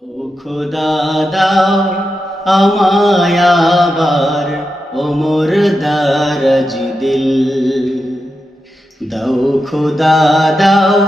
খোদা দাও আমায় আবার ওমর দারাজ দিল। দাও খোদা দাও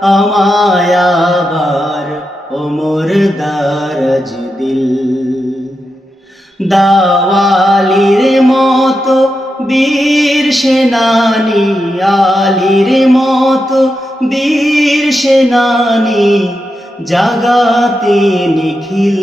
আমায় আবার ওমর দারাজ দিল। দাওয়ালির মতো বীর সেনানি, আলির মতো বীর সেনানি জাগাতে নিখিল।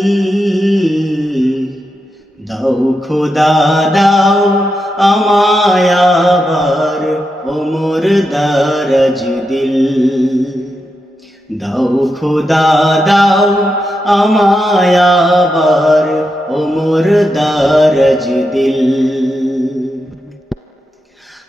দাও খোদা, দাও আমায় আবার ওমর দারাজ দিল। দাও খোদা, দাও আমায় আবার ওমর দারাজ দিল।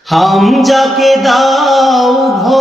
হামজাকে দাও ঘরে ঘরে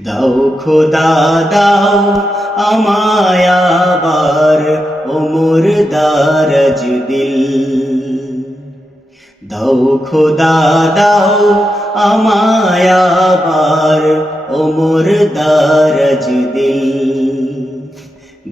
দাও খোদা, দাও আমায় আবার ওমর দারাজ দিল। দাও খোদা, দাও আমায় আবার ওমর দারাজ দিল।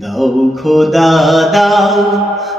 দাও খোদা, দাও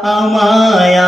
আমায়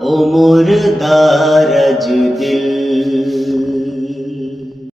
ওমর দারাজ দিল।